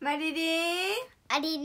マリリンアリリン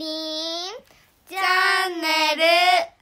チチャンネル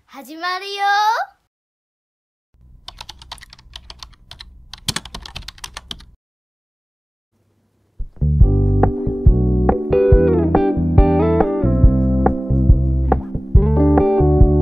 始まるよ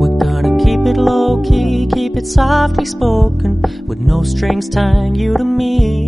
We're gonna keep it low key, keep it softly spoken, with no strings tying you to me.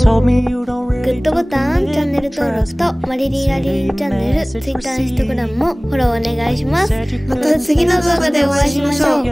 グッドボタン、チャンネル登録とマリリンアリリンチャンネル、ツイッター、インスタグラムもフォローお願いします。また次の動画でお会いしましょう。